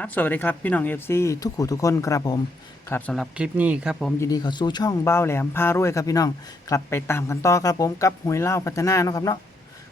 ครับสวัสดีครับพี่น้องเอฟซีทุกขู่ทุกคนครับผมครับสำหรับคลิปนี้ครับผมยินดีข้าสู่ช่องเบ้าแหลมพารวยครับพี่น้องครับไปตามกันต่อครับผมกับหวยเล่าพัฒนาเนาะครับเนาะ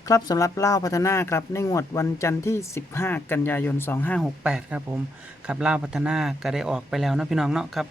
ครับสำหรับเล่าพัฒนาครับในงวดวันจันทร์ที่ 15 กันยายน 2568 ครับผมครับเล่าพัฒนาก็ได้ออกไปแล้วเนาะพี่น้องเนาะครับ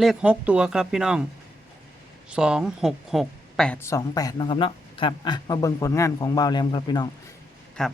เลข 6 ตัวครับพี่น้อง 266828 เนาะครับเนาะครับอะมาเบิ่งผลงานของเบ้าแหลมครับพี่น้องครับ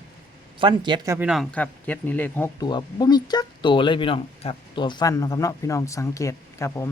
ฟันเจ็ดครับพี่น้องครับเจ็ดนี่เลขหกตัวบ่มีจักตัวเลยพี่น้องครับตัวฟันนะครับเนาะพี่น้องสังเกตครับผม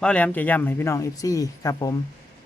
บ้าแหลมจะย้ำให้พี่น้อง FC ครับผม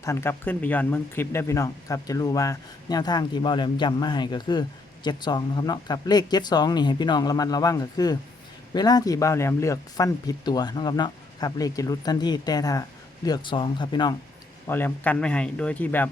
ท่านกลับขึ้นไปย้อนเมืองคลิปได้พี่น้องครับจะรู้ว่าแนวทางที่บ้าแหลมย้ำมาให้ก็คือ72นะครับเนาะครับเลข72นี่ให้พี่น้องระมัดระวังก็คือ เวลาที่บ้าแหลมเลือกฟันผิดตัวนะครับเนาะครับเลขจะหลุดทันทีแต่ถ้าเลือกสองครับพี่น้องบ้าแหลมกันไว้ให้โดยที่แบบ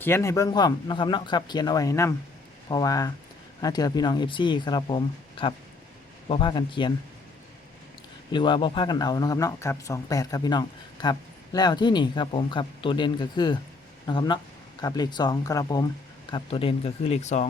เขียนให้เบิ่งพร้อมนะครับเนาะครับเขียนเอาไว้ให้นํเพราะว่า ถ้าเถื่อพี่น้องเอฟซีครับผมครับบ่พากันเขียน หรือว่าบ่พากันเอานะครับเนาะครับสองแปดครับพี่น้องครับ แล้วที่นี่ครับผมครับตัวเด่นก็คือนะครับเนาะครับเลขสองครับผมครับตัวเด่นก็คือเลขสอง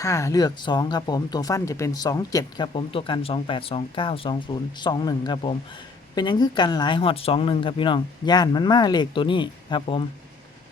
ถ้าเลือกสองครับผมตัวฟันจะเป็นสองเจ็ดครับผมตัวกันสองแปดสองเก้าสองศูนย์สองหนึ่งครับผม เป็นยังคือกันหลายฮอดสองหนึ่งครับพี่น้องย่านมันมาเลขตัวนี้ครับผม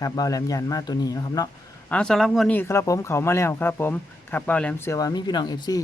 ครับเบาแหลมย่านมาตัวนี้นะครับเนาะ เอาสำหรับงวดนี้ครับผมเขามาแล้วครับผมครับเบ้าแหลมเสือว่ามีพี่น้องเอฟซี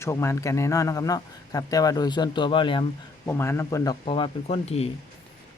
โชคหมานกันแน่นอนนะครับเนาะครับแต่ว่าโดยส่วนตัวเบ้าแหลมบ่หมานน้ำเปิ้นดอกเพราะว่าเป็นคนที่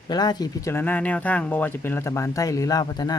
เวลาที่พิจารณาแนวทางบ่ว่าจะเป็นรัฐบาลไทยหรือลาวพัฒนา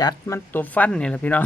จัดมันตัวฟันนี่แหละพี่น้อง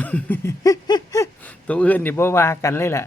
ตัวอื่นนี่บ่ว่ากันเลยแหละ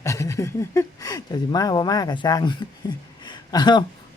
จะสิมาบ่มาก็ช่างเอา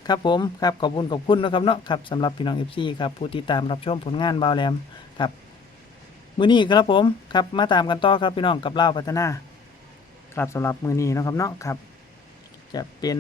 ครับผมครับขอบคุณขอบคุณนะครับเนาะครับสำหรับพี่น้อง FC ครับผู้ติดตามรับชมผลงานเบาแหลมครับ มือนี้ครับผมครับมาตามกันต่อครับพี่น้องกับเล่าพัฒนาครับสำหรับมือนี้นะครับเนาะครับ จะเป็น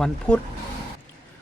วันพุธ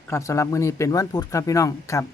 ครับสำหรับมือนี้เป็นวันพุธครับพี่น้องครับ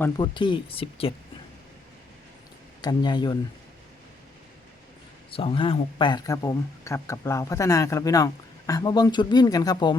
วันพุธที่ 17 กันยายน 2568 ครับผมครับกับเราพัฒนาครับพี่น้อง อะมาเบิ่งชุดวินกันครับผม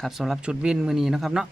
ครับสำหรับชุดวินมือนี้นะครับเนาะ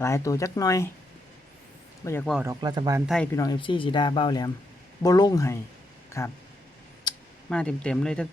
หลายตัวจักหน่อยไม่อยากว่าดอกรัฐบาลไทยพี่น้องเอฟซีสีดาเบ้าแหลมโบล่งให้ครับ มาเต็มๆเลยถ้า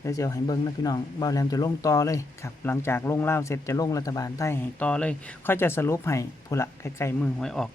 เดี๋ยวจะเอาให้เบิ่งนะพี่น้องเบ้าแหลมจะลงต่อเลยครับ หลังจากลงเล่าเสร็จจะลงรัฐบาลไทยให้ต่อเลยค่อยจะสรุปให้ผู้ละใกล้ๆมือหวยออก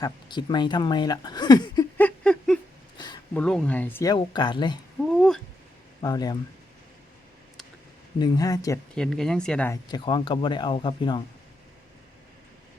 ครับคิดไม่ทำไมล่ะบลงให้เสียโอกาสเลยโอ้ย เบาแหลมหนึ่งห้าเจ็ดเห็นก็ยังเสียดายจะคล้องกับว่าได้เอาครับพี่น้อง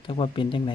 จักว่าเป็นจังได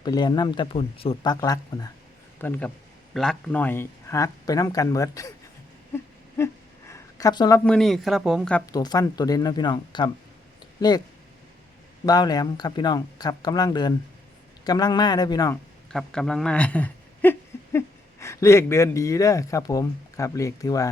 ไปเรียนน้ำตะพุ่นสูตรปักลักพุ่นนะเพิ่นกับลักหน่อยฮักไปน้ำกันเบิดครับสำหรับมือนี้ครับผมครับตัวฟันตัวเด่นนะพี่น้องครับ เลขบ้าวแหลมครับพี่น้องครับกำลังเดินกำลังมาได้พี่น้องครับกำลังมาเลขเดินดีเด้อครับผมครับเลขถือว่า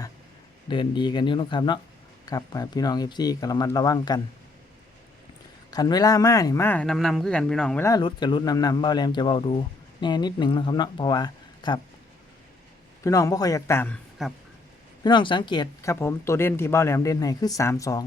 เดินดีกันอยู่นะครับเนาะครับพี่น้องเอฟซีก็ระมัดระวังกันขันเวลามานี่มานำนำคือกันพี่น้องเวลารุดกับรุดนำนำเบาแรมจะเบาดูแน่นิดหนึ่งนะครับเนาะเพราะว่าครับ พี่น้องบ่ค่อยอยากตามครับพี่น้องสังเกตครับผมตัวเด่นที่เบาแหลมเด่นให้คือสามสอง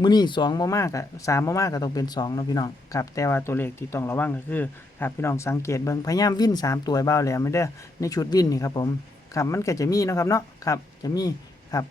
มือนี่สองบ่มากอะสามบ่มากก็ต้องเป็นสองนะพี่น้องครับแต่ว่าตัวเลขที่ต้องระวังก็คือครับพี่น้องสังเกตเบิ่งพยายามวิ่นสามตัวให้เบาแหลมไม่เด้ในชุดวิ่นนี่ครับผมครับมันก็จะมีนะครับเนาะครับจะมี ครับ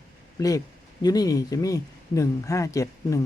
เลขอยู่นี่จะมีหนึ่งห้าเจ็ดหนึ่ง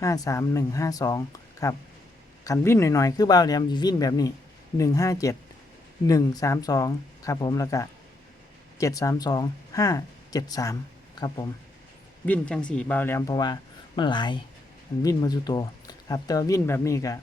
ห้าสามหนึ่งห้าสองครับขันวิ่นหน่อยๆ คือเบาแหลมสิวิ่นแบบนี้หนึ่งห้าเจ็ดหนึ่งสามสองครับผมแล้วก็เจ็ดสามสองห้าเจ็ดสามครับผมวิ่นจังสี่เบาแหลมเพราะว่ามันหลายมันวิ่นมาสุดตัวครับแต่ว่าวิ่นแบบนี้ก็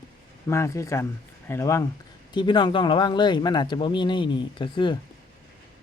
มากคือกันให้ระวังที่พี่น้องต้องระวังเลย มันอาจจะบ่มีในนี่ก็คือ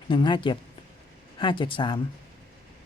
หนึ่งห้าเจ็ด ห้าเจ็ดสาม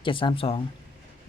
เจ็ดสามสอง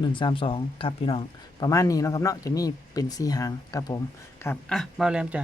หนึ่งสามสองครับพี่น้อง ประมาณนี้นะครับเนาะจะมีเป็นสีหางครับผมครับอะเบาแรมจะ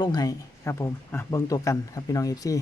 ลงให้ครับผมอะเบิ่งตัวกันครับพี่น้องเอฟซี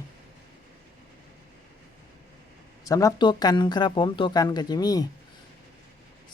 สำหรับตัวกันครับผมตัวกันก็จะมี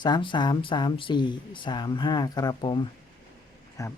สามสามสามสี่สามห้าครับผมครับ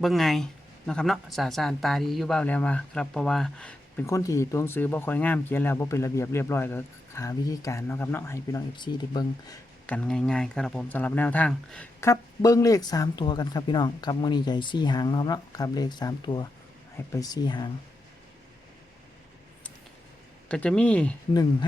เบิ่งไงนะครับเนาะสาสารตาดีอยู่เบ้าแล้วมาครับเพราะว่า เป็นคนที่ตัวหนังสือบ่ค่อยงามเขียนแล้วบ่เป็นระเบียบเรียบร้อยก็หาวิธีการเนาะครับเนาะให้พี่น้อง FC ได้เบิ่งกันง่ายๆครับผมสำหรับแนวทาง ครับเบิ้งเลข 3 ตัวกันครับพี่น้องครับมือนี้ใหญ่สี่หางครับเนาะครับเลข 3 ตัวให้ไปสี่หาง ก็จะมี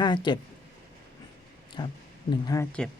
157 ครับ 157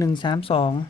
132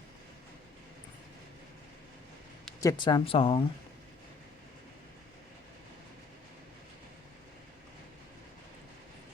732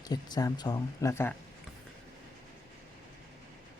เจ็ดสามสองเจ็ดสามสองเจ็ดสามสองแล้วก็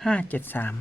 ห้าเจ็ดสาม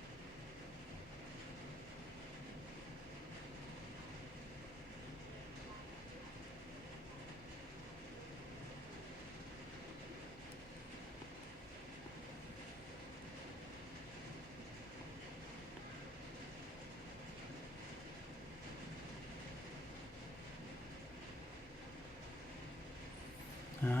เอา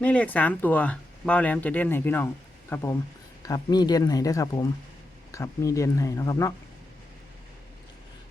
ในเลขสามตัวเบ้าแหลมจะเด่นให้พี่น้องครับผมครับมีเด่นให้ด้วยครับผมครับมีเด่นให้นะครับเนาะ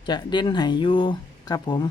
จะเด่นให้อยู่ครับผม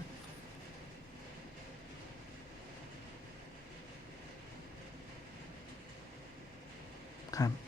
ครับ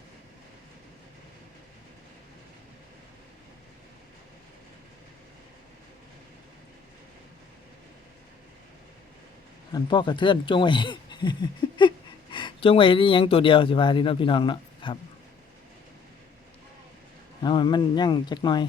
อันพ่อกระเทือนจงไว้จงไว้ที่ยังตัวเดียวสิว่าที่เนาะพี่น้องเนาะครับเอามันยั่งจักหน่อย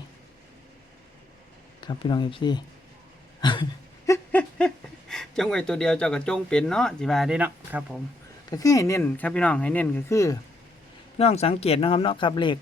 ครับพี่น้องเอฟซีจงไว้ตัวเดียวเจ้าก็จงเป็นเนาะสิว่าได้เนาะครับ ผม ก็คือให้เน้นครับพี่น้องให้เน้นก็คือพี่น้องสังเกตนะครับเนาะครับเลข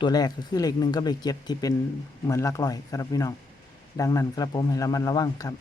ตัวแรกก็คือเลขหนึ่งกับเลขเจ็ดที่เป็นเหมือนลักร้อยครับพี่น้อง ดังนั้นครับผมให้ระมัดระวังครับ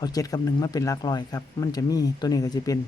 เอาเจ็ดกับหนึ่งมาเป็นหลักร้อยครับ มันจะมีตัวนี้ก็จะเป็น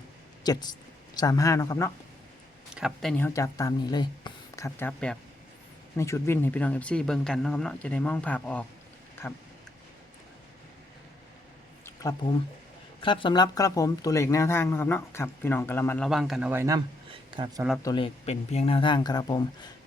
เจ็ดสามห้านาะครับเนาะครับแต่นี่เขาจับตามนี้เลยครับจับแบบในชุดวินให้พี่น้องเอฟซีเบิ่งกันเนาะครับเนาะจะได้มองภาพออกครับ ครับผม ครับสำหรับครับผมตัวเลขแนวทางนะครับเนาะครับพี่น้องกระมันระวังกันเอาไว้นํครับสำหรับตัวเลขเป็นเพียงแนวทางครับผม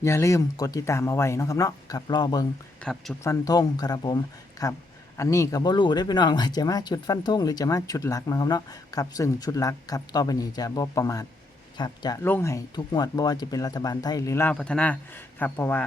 อย่าลืมกดติดตามเอาไว้นะครับเนาะครับรอเบิงครับจุดฟันธงครับผมครับ อันนี้ก็บ่รู้ได้พี่น้องว่าจะมาชุดฟันธงหรือจะมาชุดหลักนะครับเนาะครับซึ่งชุดหลักครับต่อไปนี้จะบ่ประมาทครับจะลงให้ทุกงวดบ่ว่าจะเป็นรัฐบาลไทยหรือลาวพัฒนาครับเพราะว่า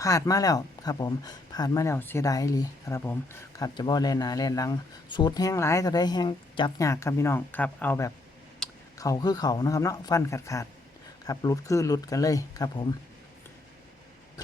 พลาดมาแล้วครับผมพลาดมาแล้วเสียดายอีหลีครับผมครับจะบ่แล่นหนาแล่นหลังสูตรแห้งหลายเท่าใดแห้งจับยากครับพี่น้องครับเอาแบบเขาคือเขานะครับเนาะฟันขาดขาดครับหลุดคือหลุดกันเลยครับผม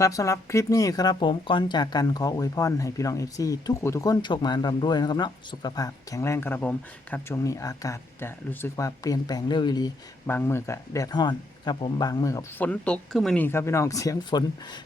ครับสำหรับคลิปนี้ครับผมก่อนจากกันขออวยพรให้พี่น้องเอฟซีทุกหูทุกคนโชคหมานรำด้วยนะครับเนาะสุขภาพแข็งแรงครับผมครับช่วงนี้อากาศจะรู้สึกว่าเปลี่ยนแปลงเร็วอีหลีบางมือก็แดดร้อนครับผมบางมือกับฝนตกขึ้นมานี่ครับพี่น้องเสียงฝน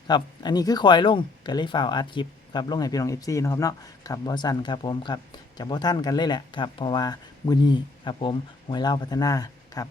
ครับอันนี้คือคอยลงก็เลยฝ่าวอัดคลิปครับลงให้พี่น้องเอฟซีนะครับเนาะครับบอสันครับผมครับจะบอท่านกันเลยแหละครับเพราะว่ามือนี้ครับผมหวยเล่าพัฒนาครับ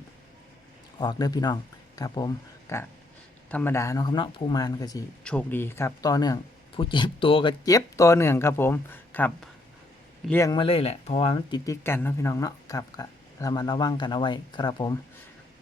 ออกเด้อพี่น้องครับผมกะ ธรรมดาเนาะครับเนาะผู้มานก็สิโชคดีครับต่อเนื่องผู้เจ็บตัวก็เจ็บต่อเนื่องครับผมครับเลี่ยงมาเลยแหละเพราะว่ามันติดติดกันเนาะพี่น้องเนาะครับก็ระมัดระวังกันเอาไว้ครับผม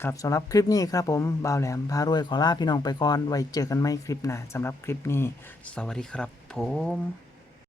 ครับสำหรับคลิปนี้ครับผมบ่าวแหลมพารวยขอลาพี่น้องไปก่อนไว้เจอกันไหม่คลิปหน้าสำหรับคลิปนี้ สวัสดีครับผม